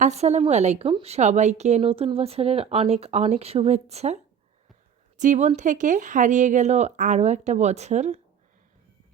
আসসালামু আলাইকুম। সবাইকে নতুন বছরের অনেক অনেক শুভেচ্ছা। জীবন থেকে হারিয়ে গেল আরও একটা বছর।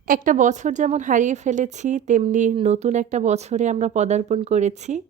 একটা বছর যেমন হারিয়ে ফেলেছি, তেমনি নতুন একটা বছরে আমরা পদার্পণ করেছি।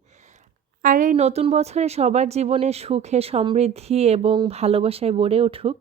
আর এই নতুন বছরে সবার জীবনে সুখে, সমৃদ্ধি এবং ভালোবাসায় গড়ে উঠুক।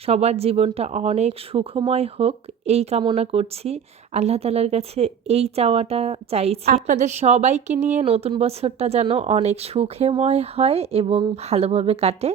সবার জীবনটা অনেক সুখময় হোক, এই কামনা করছি। আল্লাহ তালার কাছে এই চাওয়াটা চাইছি। আপনাদের সবাইকে নিয়ে নতুন বছরটা যেন অনেক সুখেময় হয় এবং ভালোভাবে কাটে।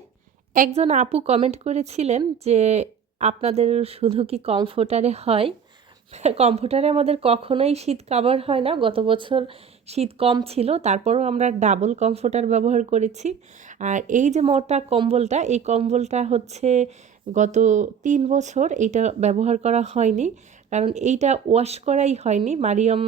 একজন আপু কমেন্ট করেছিলেন যে, আপনাদের শুধু কি কমফোর্টারে হয়? কমফোর্টারে আমাদের কখনোই শীত কাভার হয় না। গত বছর শীত কম ছিল, তারপরও আমরা ডাবল কমফোর্টার ব্যবহার করেছি। আর এই যে মোটা কম্বলটা, এই কম্বলটা হচ্ছে গত তিন বছর এটা ব্যবহার করা হয়নি। কারণ এইটা ওয়াশ করাই হয়নি। মারিয়ম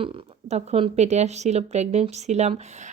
তখন পেটে আসছিল প্রেগনেন্ট ছিলাম।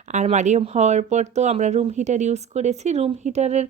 আর মারিয়ম হওয়ার পর তো আমরা রুম হিটার ইউজ করেছি। রুম হিটারের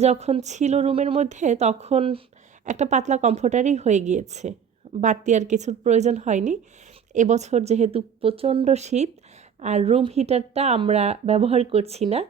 যখন ছিল রুমের মধ্যে, তখন একটা পাতলা কমফোর্টারই হয়ে গিয়েছে। বাড়তি আর কিছুর প্রয়োজন হয়নি। এবছর যেহেতু প্রচণ্ড শীত, আর রুম হিটারটা আমরা ব্যবহার করছি না।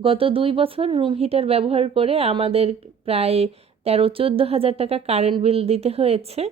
গত দুই বছর রুম হিটার ব্যবহার করে আমাদের প্রায় তেরো, চোদ্দ হাজার টাকা কারেন্ট বিল দিতে হয়েছে।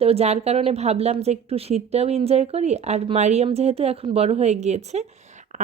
তো যার কারণে ভাবলাম যে একটু শীতটাও এনজয় করি, আর মারিয়াম যেহেতু এখন বড় হয়ে গিয়েছে,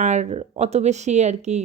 আর অত বেশি আর কি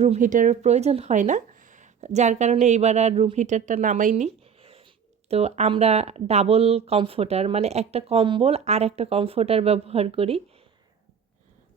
রুম হিটারের প্রয়োজন হয় না। যার কারণে এইবার আর রুম হিটারটা নামাইনি। তো আমরা ডাবল কমফোর্টার মানে একটা কম্বল আর একটা কমফোর্টার ব্যবহার করি।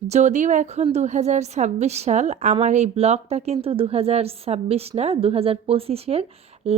যদিও এখন দু হাজার ছাব্বিশ সাল, আমার এই ব্লগটা কিন্তু দু হাজার ছাব্বিশ না দু হাজার পঁচিশের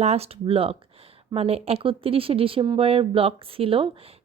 লাস্ট ব্লগ। মানে একত্রিশে ডিসেম্বরের ব্লগ ছিল,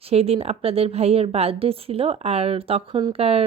সেই দিন আপনাদের ভাইয়ের বার্থডে ছিল, আর তখনকার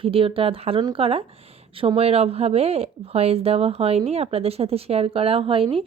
ভিডিওটা ধারণ করা। সময়ের অভাবে ভয়েস দেওয়া হয়নি, আপনাদের সাথে শেয়ার করা হয়নি।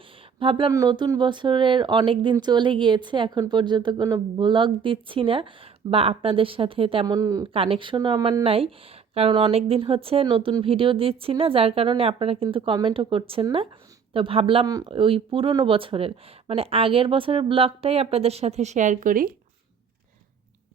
ভাবলাম নতুন বছরের অনেক দিন চলে গিয়েছে, এখন পর্যন্ত কোনো ব্লগ দিচ্ছি না বা আপনাদের সাথে তেমন কানেকশনও আমার নাই। কারণ অনেক দিন হচ্ছে নতুন ভিডিও দিচ্ছি না, যার কারণে আপনারা কিন্তু কমেন্টও করছেন না। তো ভাবলাম ওই পুরনো বছরের মানে আগের বছরের ব্লগটাই আপনাদের সাথে শেয়ার করি।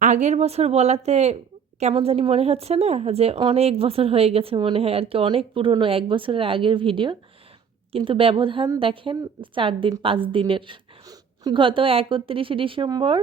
আগের বছর বলাতে কেমন জানি মনে হচ্ছে না, যে অনেক বছর হয়ে গেছে মনে হয় আর কি, অনেক পুরনো এক বছরের আগের ভিডিও কিন্তু ব্যবধান দেখেন চার দিন, পাঁচ দিনের। গত একত্রিশে ডিসেম্বর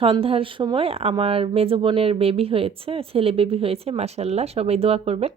সন্ধ্যার সময় আমার মেজ বোনের বেবি হয়েছে, ছেলে বেবি হয়েছে মাসাল্লাহ সবাই দোয়া করবেন।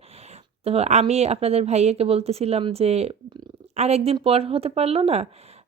তো আমি আপনাদের ভাইয়াকে বলতেছিলাম যে আর একদিন পর হতে পারল না,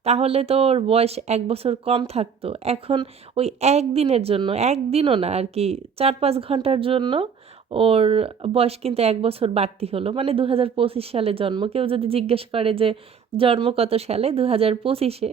তাহলে তো ওর বয়স এক বছর কম থাকতো। এখন ওই একদিনের জন্য, একদিনও না, আর কি, চার পাঁচ ঘণ্টার জন্য ওর বয়স কিন্তু এক বছর বাড়তি হলো। মানে দু হাজার পঁচিশ সালে জন্ম। কেউ যদি জিজ্ঞেস করে যে জন্ম কত সালে? দু হাজার পঁচিশে।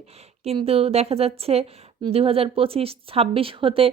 কিন্তু দেখা যাচ্ছে দু হাজার পঁচিশ ছাব্বিশ হতে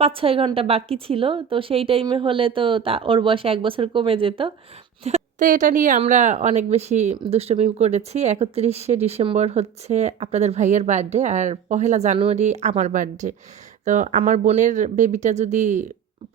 পাঁচ ছয় ঘণ্টা বাকি ছিল। তো সেই টাইমে হলে তো তা, ওর বয়স এক বছর কমে যেত। তো এটা নিয়ে আমরা অনেক বেশি দুষ্টমি করেছি। একত্রিশে ডিসেম্বর হচ্ছে আপনাদের ভাইয়ের বার্থডে আর পহেলা জানুয়ারি আমার বার্থডে তো আমার বোনের বেবিটা যদি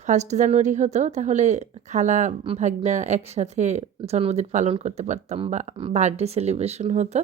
ফার্স্ট জানুয়ারি হতো, তাহলে খালা, ভাগনা একসাথে জন্মদিন পালন করতে পারতাম বা বার্থডে সেলিব্রেশন হতো।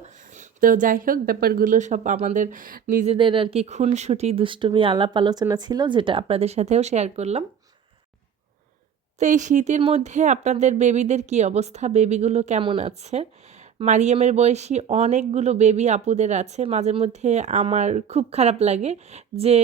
তো যাই হোক, ব্যাপারগুলো সব আমাদের নিজেদের আর কি খুনসুটি, দুষ্টুমি, আলাপ আলোচনা ছিল, যেটা আপনাদের সাথেও শেয়ার করলাম। তো এই শীতের মধ্যে আপনাদের বেবিদের কি অবস্থা? বেবিগুলো কেমন আছে? মারিয়ামের বয়সী অনেকগুলো বেবি আপুদের আছে। মাঝে মধ্যে আমার খুব খারাপ লাগে যে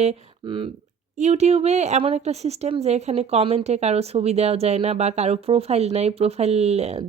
ইউটিউবে এমন একটা সিস্টেম যে এখানে কমেন্টে কারও ছবি দেওয়া যায় না বা কারও প্রোফাইল নাই প্রোফাইল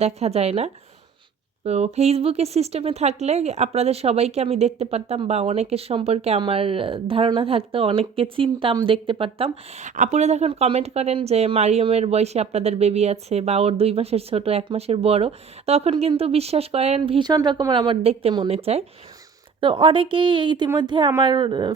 দেখা যায় না। তো ফেসবুকের সিস্টেমে থাকলে আপনাদের সবাইকে আমি দেখতে পারতাম বা অনেকের সম্পর্কে আমার ধারণা থাকতো, অনেককে চিনতাম, দেখতে পারতাম। আপুরা যখন কমেন্ট করেন যে মারিয়মের বয়সে আপনাদের বেবি আছে বা ওর দুই মাসের ছোট, এক মাসের বড়, তখন কিন্তু বিশ্বাস করেন ভীষণ রকমের আমার দেখতে মনে চায়। তো অনেকেই ইতিমধ্যে আমার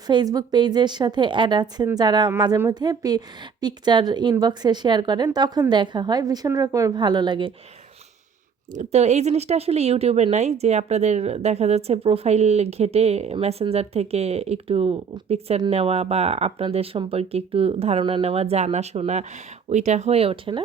ফেসবুক পেজের সাথে অ্যাড আছেন যারা মাঝে মধ্যে পিকচার ইনবক্সে শেয়ার করেন, তখন দেখা হয়, ভীষণ রকমের ভালো লাগে। তো এই জিনিসটা আসলে ইউটিউবে নাই যে আপনাদের দেখা যাচ্ছে প্রোফাইল ঘেটে মেসেঞ্জার থেকে একটু পিকচার নেওয়া বা আপনাদের সম্পর্কে একটু ধারণা নেওয়া, জানা শোনা, ওইটা হয়ে ওঠে না।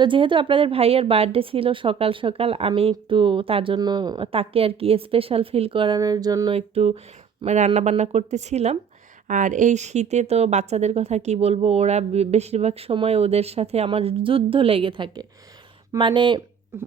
তো যেহেতু আপনাদের ভাইয়ের বার্থডে ছিল সকাল সকাল, আমি একটু তার জন্য, তাকে আর কি স্পেশাল ফিল করানোর জন্য একটু রান্না বান্না করতেছিলাম। আর এই শীতে তো বাচ্চাদের কথা কি বলব, ওরা বেশিরভাগ সময় ওদের সাথে আমার যুদ্ধ লেগে থাকে। মানে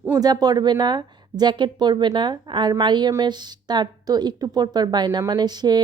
মোজা পরবে না জ্যাকেট পরবে না, আর মারিয়ামের তার তো একটু পরপর পরপার বায়না। মানে সে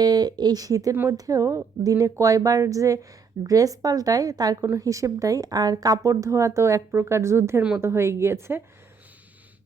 এই শীতের মধ্যেও দিনে কয়বার যে ড্রেস পাল্টায়, তার কোনো হিসেব নাই। আর কাপড় ধোয়া তো এক প্রকার যুদ্ধের মতো হয়ে গিয়েছে।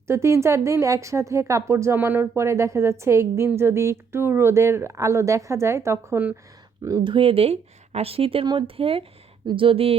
তো তিন চার দিন একসাথে কাপড় জমানোর পরে দেখা যাচ্ছে একদিন যদি একটু রোদের আলো দেখা যায়, তখন ধুয়ে দেই। আর শীতের মধ্যে যদি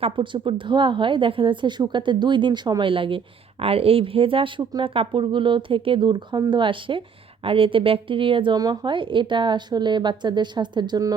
কাপড় চোপড় ধোয়া হয়, দেখা যাচ্ছে শুকাতে দুই দিন সময় লাগে। আর এই ভেজা শুকনা কাপড়গুলো থেকে দুর্গন্ধ আসে। আর এতে ব্যাকটেরিয়া জমা হয়। এটা আসলে বাচ্চাদের স্বাস্থ্যের জন্য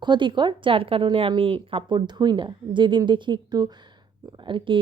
ক্ষতিকর, যার কারণে আমি কাপড় ধুই না। যেদিন দেখি একটু আর কি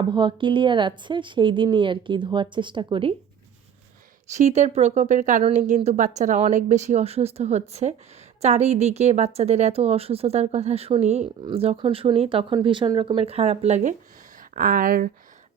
আবহাওয়া ক্লিয়ার আছে, সেই দিনই আর কি ধোয়ার চেষ্টা করি। শীতের প্রকোপের কারণে কিন্তু বাচ্চারা অনেক বেশি অসুস্থ হচ্ছে। চারিদিকে বাচ্চাদের এত অসুস্থতার কথা শুনি, যখন শুনি তখন ভীষণ রকমের খারাপ লাগে। আর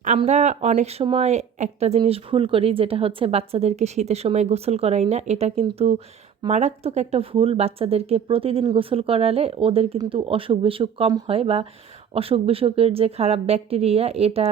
আমরা অনেক সময় একটা জিনিস ভুল করি, যেটা হচ্ছে বাচ্চাদেরকে শীতের সময় গোসল করাই না। এটা কিন্তু মারাত্মক একটা ভুল বাচ্চাদেরকে প্রতিদিন গোসল করালে ওদের কিন্তু অসুখ বিসুখ কম হয় বা অসুখ বিসুখের যে খারাপ ব্যাকটেরিয়া, এটা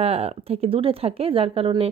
থেকে দূরে থাকে, যার কারণে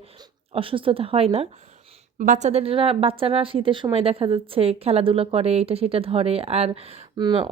অসুস্থতা হয় না। বাচ্চাদেররা, বাচ্চারা শীতের সময় দেখা যাচ্ছে খেলাধুলা করে, এটা সেটা ধরে, আর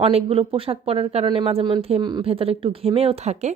অনেকগুলো পোশাক পরার কারণে মাঝে মধ্যে ভেতরে একটু ঘেমেও থাকে।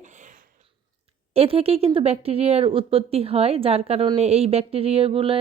এ থেকেই কিন্তু ব্যাকটেরিয়ার উৎপত্তি হয়, যার কারণে এই ব্যাকটেরিয়াগুলো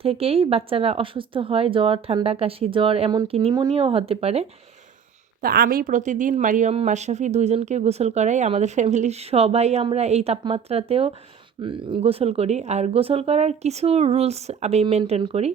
থেকেই বাচ্চারা অসুস্থ হয়, জ্বর, ঠান্ডা, কাশি, জ্বর, এমনকি নিমোনিয়াও হতে পারে। তা আমি প্রতিদিন মারিয়াম, মাশরাফি দুইজনকে গোসল করাই। আমাদের ফ্যামিলির সবাই আমরা এই তাপমাত্রাতেও গোসল করি। আর গোসল করার কিছু রুলস আমি মেনটেন করি।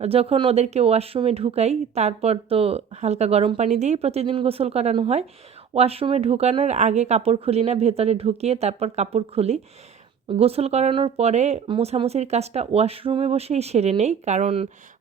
যখন ওদেরকে ওয়াশরুমে ঢুকাই, তারপর তো হালকা গরম পানি দিয়েই প্রতিদিন গোসল করানো হয়। ওয়াশরুমে ঢুকানোর আগে কাপড় খুলি না, ভেতরে ঢুকিয়ে তারপর কাপড় খুলি। গোসল করানোর পরে মোছামুছির কাজটা ওয়াশরুমে বসেই সেরে নেই। কারণ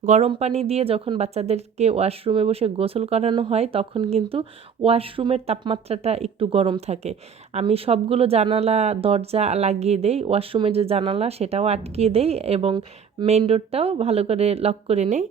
গরম পানি দিয়ে যখন বাচ্চাদেরকে ওয়াশরুমে বসে গোসল করানো হয়, তখন কিন্তু ওয়াশরুমের তাপমাত্রাটা একটু গরম থাকে। আমি সবগুলো জানালা, দরজা লাগিয়ে দেই, ওয়াশরুমের যে জানালা সেটাও আটকিয়ে দেই এবং মেইন ডোরটাও ভালো করে লক করে নেই।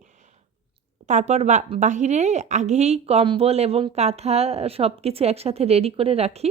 তারপর বাহিরে আগেই কম্বল এবং কাঁথা সব কিছু একসাথে রেডি করে রাখি।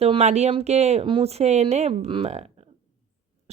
তো মারিয়ামকে মুছে এনে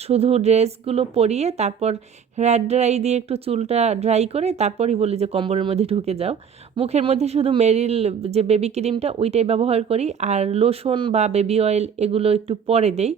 শুধু ড্রেসগুলো পরিয়ে তারপর হেয়ার ড্রাই দিয়ে একটু চুলটা ড্রাই করে তারপরই বলি যে কম্বলের মধ্যে ঢুকে যাও। মুখের মধ্যে শুধু মেরিল যে বেবি ক্রিমটা ওইটাই ব্যবহার করি আর লোশন বা বেবি অয়েল এগুলো একটু পরে দেই।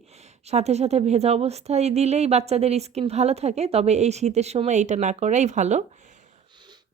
সাথে সাথে ভেজা অবস্থায় দিলেই বাচ্চাদের স্কিন ভালো থাকে, তবে এই শীতের সময় এটা না করাই ভালো।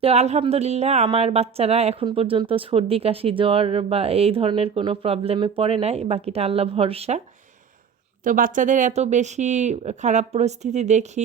তো আলহামদুলিল্লাহ আমার বাচ্চারা এখন পর্যন্ত সর্দি, কাশি, জ্বর বা এই ধরনের কোনো প্রবলেমে পড়ে নাই, বাকিটা আল্লাহ ভরসা। তো বাচ্চাদের এত বেশি খারাপ পরিস্থিতি দেখি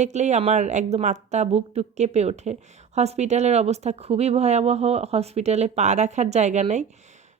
দেখলেই আমার একদম আত্মা বুক টুক কেঁপে ওঠে। হসপিটালের অবস্থা খুবই ভয়াবহ, হসপিটালে পা রাখার জায়গা নেই,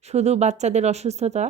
শুধু বাচ্চাদের অসুস্থতা।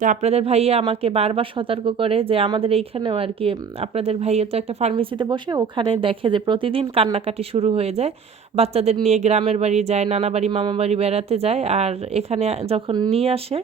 তো আপনাদের ভাইয়া আমাকে বারবার সতর্ক করে যে আমাদের এইখানেও আর কি, আপনাদের ভাইয়া তো একটা ফার্মেসিতে বসে, ওখানে দেখে যে প্রতিদিন কান্নাকাটি শুরু হয়ে যায়। বাচ্চাদের নিয়ে গ্রামের বাড়ি যায়, নানা বাড়ি, মামা বাড়ি বেড়াতে যায়, আর এখানে যখন নিয়ে আসে,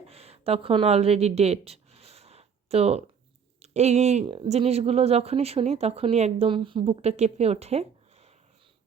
তখন অলরেডি ডেট তো এই জিনিসগুলো যখনই শুনি, তখনই একদম বুকটা কেঁপে ওঠে।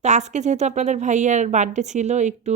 তো আজকে যেহেতু আপনাদের ভাইয়ার বার্থডে ছিল, একটু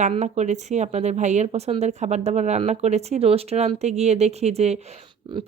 রান্না করেছি। আপনাদের ভাইয়ার পছন্দের খাবার দাবার রান্না করেছি। রোস্ট রাঁধতে গিয়ে দেখি যে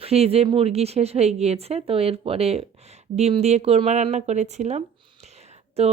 ফ্রিজে মুরগি শেষ হয়ে গিয়েছে। তো এরপরে ডিম দিয়ে কোরমা রান্না করেছিলাম। তো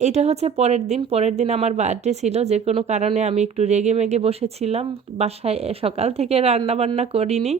এটা হচ্ছে পরের দিন পরের দিন আমার বার্থডে ছিল, যে কোনো কারণে আমি একটু রেগে মেগে বসেছিলাম, বাসায় সকাল থেকে রান্না বান্না করিনি।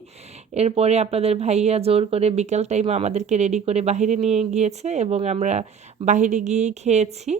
এরপরে আপনাদের ভাইয়া জোর করে বিকাল টাইমে আমাদেরকে রেডি করে বাহিরে নিয়ে গিয়েছে এবং আমরা বাহিরে গিয়েই খেয়েছি।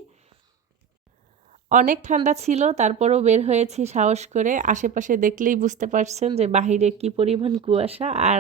অনেক ঠান্ডা ছিল, তারপরেও বের হয়েছি সাহস করে। আশেপাশে দেখলেই বুঝতে পারছেন যে বাহিরে কি পরিমাণ কুয়াশা। আর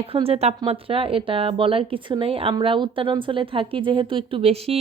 এখন যে তাপমাত্রা, এটা বলার কিছু নেই। আমরা উত্তরাঞ্চলে থাকি, যেহেতু একটু বেশি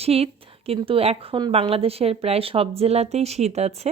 শীত, কিন্তু এখন বাংলাদেশের প্রায় সব জেলাতেই শীত আছে।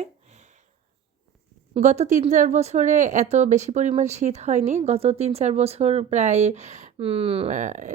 গত তিন চার বছরে এত বেশি পরিমাণ শীত হয়নি। গত তিন চার বছর প্রায়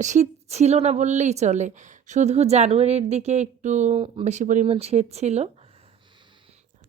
শীত ছিল না বললেই চলে। শুধু জানুয়ারির দিকে একটু বেশি পরিমাণ শীত ছিল।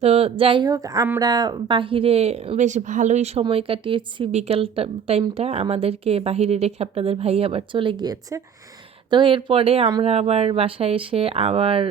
তো যাই হোক, আমরা বাহিরে বেশ ভালোই সময় কাটিয়েছি। বিকাল টাইমটা আমাদেরকে বাহিরে রেখে আপনাদের ভাই আবার চলে গিয়েছে। তো এরপরে আমরা আবার বাসায় এসে আবার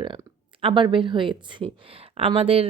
আবার বের হয়েছি। আমাদের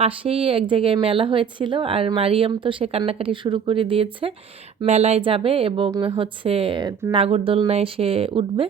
পাশেই এক জায়গায় মেলা হয়েছিল আর মারিয়াম তো সে কান্নাকাটি শুরু করে দিয়েছে। মেলায় যাবে এবং হচ্ছে নাগরদোলনায় সে উঠবে।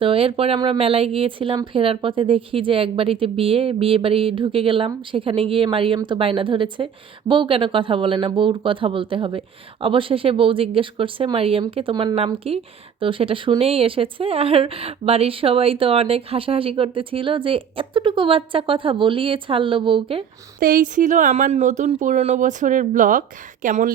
তো এরপরে আমরা মেলায় গিয়েছিলাম, ফেরার পথে দেখি যে এক বাড়িতে বিয়ে বিয়ে বাড়ি ঢুকে গেলাম। সেখানে গিয়ে মারিয়াম তো বায়না ধরেছে, বউ কেন কথা বলে না, বউর কথা বলতে হবে। অবশেষে বউ জিজ্ঞেস করছে মারিয়ামকে, তোমার নাম কি? তো সেটা শুনেই এসেছে। আর বাড়ির সবাই তো অনেক হাসাহাসি করতেছিল যে এতটুকু বাচ্চা কথা বলিয়ে ছাড়লো বউকে। তো এই ছিল আমার নতুন পুরনো বছরের ব্লগ। কেমন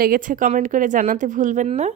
লেগেছে কমেন্ট করে জানাতে ভুলবেন না।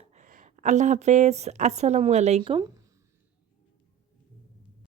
আল্লাহ হাফেজ। আসসালামু আলাইকুম।